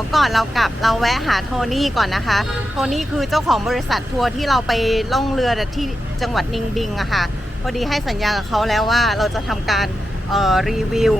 ยวก่อนเรากลับเราแวะหาโทนี่ก่อนนะคะ โทนี่คือเจ้าของบริษัททัวร์ที่เราไปล่องเรือที่จังหวัดนิงบิงอะค่ะ พอดีให้สัญญากับเขาแล้วว่าเราจะทำการเอ่อรีวิว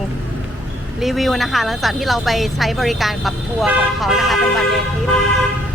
รีวิวนะคะหลังจากที่เราไปใช้บริการกับทัวร์ของเขานะคะเป็นวันเดย์ทริป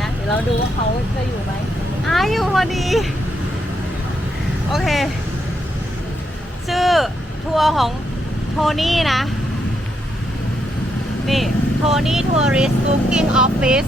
นะเดี๋ยวเราดูว่าเขาจะอยู่ไหมอ่าอยู่พอดี โอเค ชื่อทัวร์ของโทนี่นะ นี่ โทนี่ทัวริสต์บุ๊กิ้งออฟฟิศ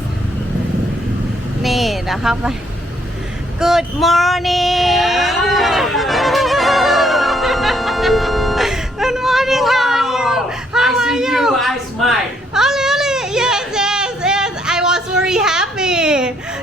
นี่นะครับไป Good morning Good morning how are you How I are see you you, I smile. Oh really yes yes yes I was very happy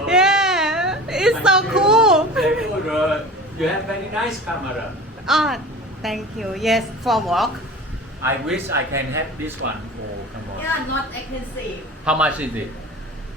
yeah it's so cool Very good. uh, You have very nice camera. oh thank you yes for walk I wish I can have this one. Oh, come on. yeah not expensive How much is it?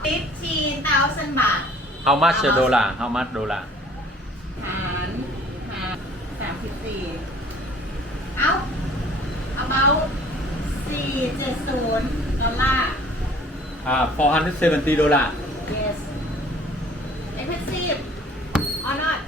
15,000 บาท How much How much? dollar? How much dollar? หารหารสามสิบสี่เอ้า about สี่เจ็ดศูนย์ดอลลาร์ Uh, 470 dollar. yes expensive or not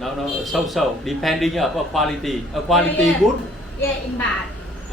No, no, so so. Depending on the quality. A quality Yeah, yeah. good. yeah in บ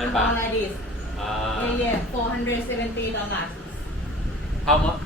าท In baht. like this Uh, yeah yeah 470 dollars How much?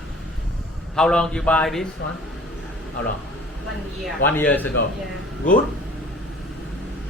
How long you buy this one? How long? one year One years ago. yeah Good.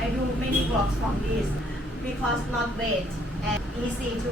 I do many vlogs from this because not weight and easy to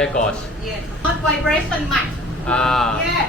Records. yeah not vibration much Ah. Yeah,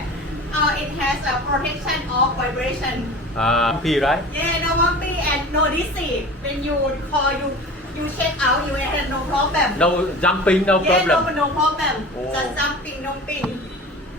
uh, it has a protection of vibration. Uh, P, right? Yeah, no bumpy and no dizzy. When you call you, you check out, you have no problem. No jumping, no yeah, problem. no, no problem. Oh. Just jumping, no ping.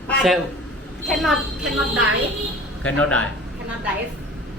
But Sell. cannot, cannot dive. Cannot die. Cannot dive.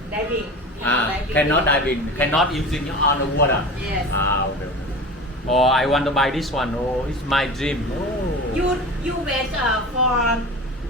Diving. Ah, diving. cannot diving, cannot using on the water. Yes. Ah, okay. okay. Oh, I want to buy this one. Oh, it's my dream. Oh. You you wait uh, for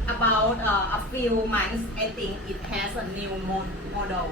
about uh, a few months. I think it has a new mo- model.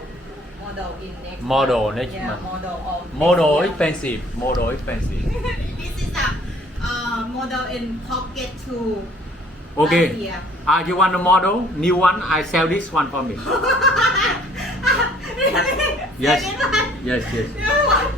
Model in next. Model next yeah, month. Model of. Model next year. expensive. Model expensive. this is a uh, model in pocket two. Okay. Year. Ah, you want a model? New one? I sell this one for me. really? Yes. Second one? Yes, yes. Want?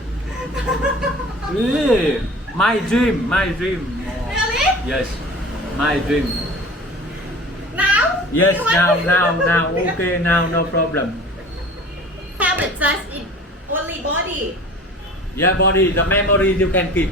Really? My dream. My dream. Really? Yes. My dream. Now? Yes. You want Now, to- now, now. Okay. Now, no problem. It just in only body. Yeah, body. The memory you can keep.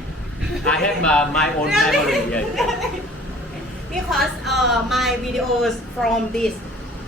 I have uh, my own memory. Yes. because uh, my videos from this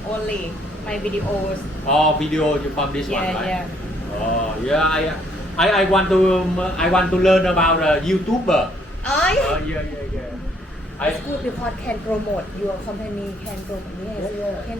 only. My videos. Oh, video you from this one, Yeah, right? yeah. Oh, yeah. I, I, I want to, um, I want to learn about uh, YouTuber. Oh, Oh, yeah. yeah, yeah, yeah. I, It's good because can promote your company can promote yes Yeah, yeah. can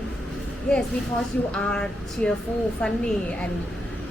yes because you are cheerful funny and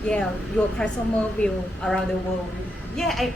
yeah your customer will around the world yeah I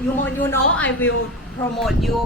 you know you know I will promote you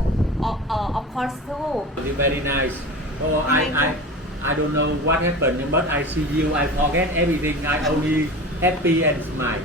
of, uh, of course too It's very nice. Oh, I, I. I don't know what happened, but I see you. I forget everything. I only happy and smile.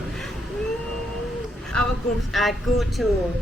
our groups are good too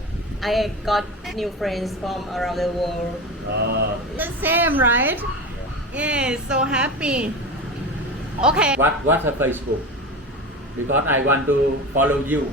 I got new friends from around the world Oh. the same right yeah so happy okay What, what's a Facebook? Because I want to follow you.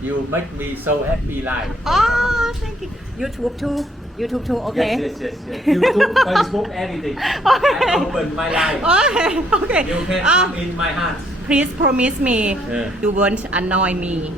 You make me so happy life. oh thank you YouTube too YouTube too okay Yes, yes, yes, yes. YouTube, Facebook, anything. Okay. I open my life. Okay, okay. You can Uh, come in my heart. please promise me Yeah. you won't annoy me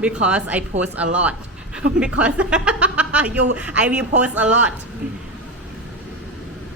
because I post a lot. because you I will post a lot.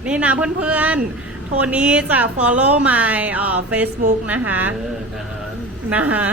นี่นะเพื่อนๆ โทนี้จะ follow my เอ่อ Facebook นะคะ เออนะฮะนะคะ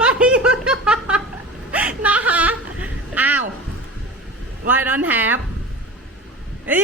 Why you นะคะ อ้าว Why don't have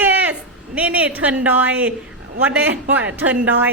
Yes นี่นี่เทินดอย What they what เทินดอย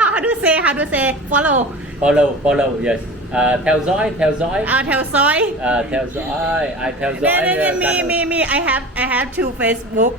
How to say how to say follow Follow, follow, yes. Uh, theo dõi, theo dõi. เอาแถวซอย Uh, theo dõi, I theo นี่ dõi. นี่ uh, มี channel. มีมี I have I have two Facebook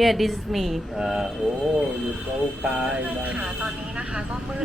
Yeah this is me Uh, oh, you go by ค่ะตอนนี้นะคะก็มืด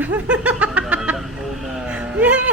uh, yeah,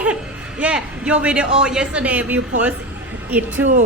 yeah. Your video yesterday we post it too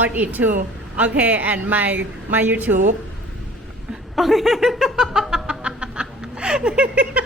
on it too Okay, and my my YouTube. Okay.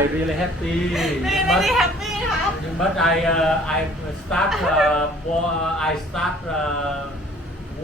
I really happy Really but, happy ค่ะ but I uh, I start uh, wo- I start uh,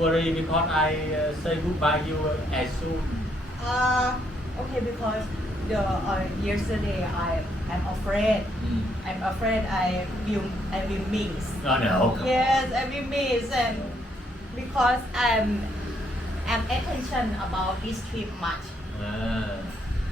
worry because I uh, say goodbye you as soon Uh, okay, because the uh, yesterday I am afraid. Mm. I'm afraid I will I will miss. oh no Yes, I will miss and because I'm I'm attention about this trip much. อ่า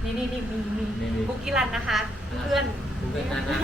นี่นี่นี่มีมีนี่นี่บุกิรันนะคะ เพื่อน กูเป็นนั่นนะ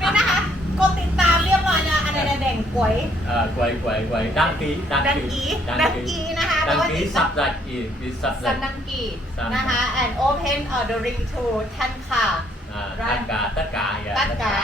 นี่นะคะกดติดตามเรียบร้อยแล้วอันนั้นแดงกวยอ่าไกวไกวไกวดังกีดังดังกีกีดังกีนะคะดังแล้วก็กีติดสัตาบมดักกีดิสับสัดันก ดังกีสัน นะคะ and open uh, the ring to ท่านค่ะ อ่าตัดกาตัดกาอย่าตัดกา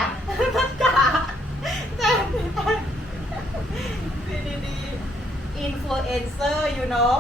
ตัดกาดีดีดี influencer you know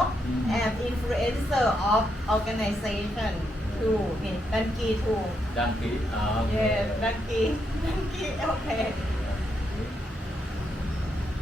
and influencer of organization too นี่ดังกี too ดังกีอ๋อโอเค yeah ดังกีดังกีโอเค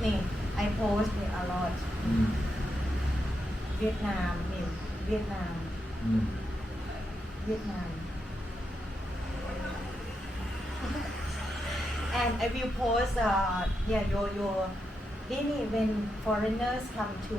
นี่ I post นี่ a lot อืม เวียดนามนี่เวียดนาม อืม เวียดนาม and I will post uh yeah your your ini when foreigners come to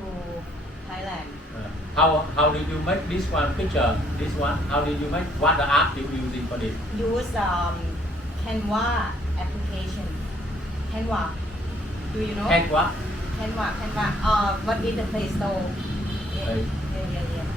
Thailand Uh, how how did you make this one picture? This one, how did you make? What the app you using for this? use um Canva application Canva do you know Canva. Canva Canva uh what is the Play Store yeah yeah yeah, yeah.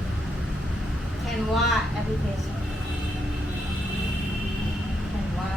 Canva application Canva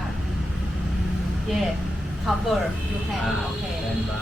yeah cover you can Ah, okay Canva.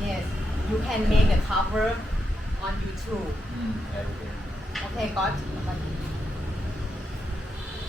Yes you can make a cover on YouTube Mm, okay. okay got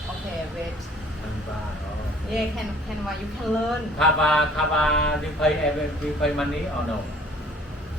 okay wait Canva. Oh. yeah can Canva you can learn Canva, Canva, you pay ever, you pay money or no?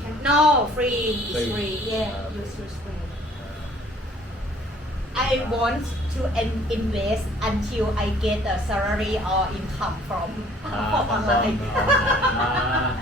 can no free it's Free. free yeah Ah, use use free I want to in- invest until I get a salary or income from Ah, from online. Ah.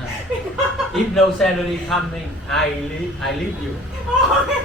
if no salary coming, I leave, I leave you.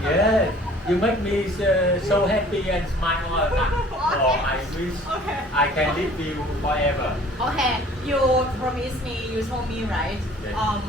Yeah, you make me uh, so happy and smile all the time. Oh, I wish Okay. I can live you forever. okay, you promised me, you told me, right? Yes. Um,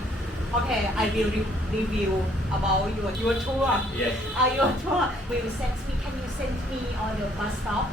okay, I will re- review about your your tour. Yes. Uh, your tour will send me. Can you send me on the bus stop?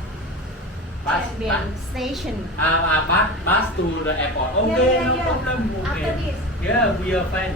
Bus, and then bus, station. uh, uh, bus, bus to the airport. Okay, yeah, no yeah. problem. Okay. After this. Yeah, we are fine.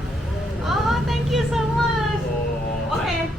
Oh, thank you so much. Oh, Okay.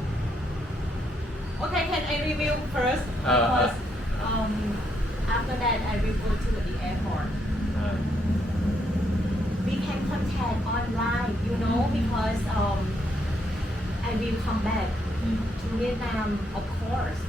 Okay, can I review first? Uh, Because um, after that I will go to the airport. Uh, We can contact online, you know, because um, I will come back to Vietnam, of course.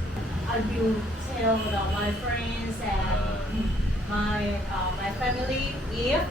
I will tell the, my friends and my uh, my family if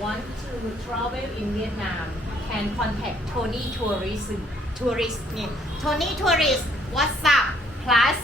want to travel in Vietnam can contact Tony Tourism Tourist นี่ Tony Tourist WhatsApp plus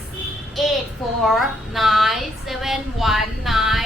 eight four nine seven one nine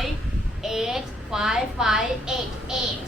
eight five five eight eight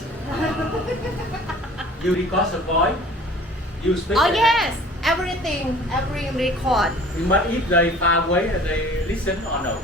you record the voice. You speak. Oh yes everything every record But if they far away, they listen or no?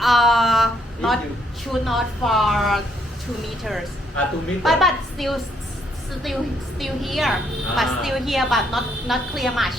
uh not you- should not for two meters Uh, to meet. but but still still still here Ah. but still here but not not clear much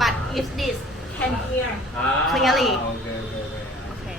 but Ah. if this can hear Ah, clearly. Okay, okay, okay. okay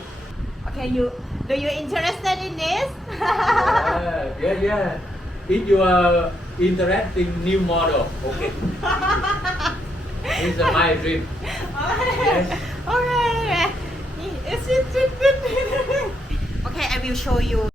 okay you do you interested in this yeah, yeah, yeah. If you are interested in new model, okay. It's my dream. Yes. okay it's it's it's it's okay I will show you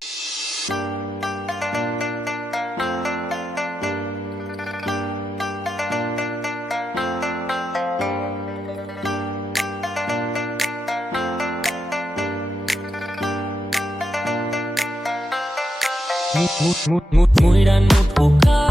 Muy, muy, muy, muy, muy, muy, muy, muy,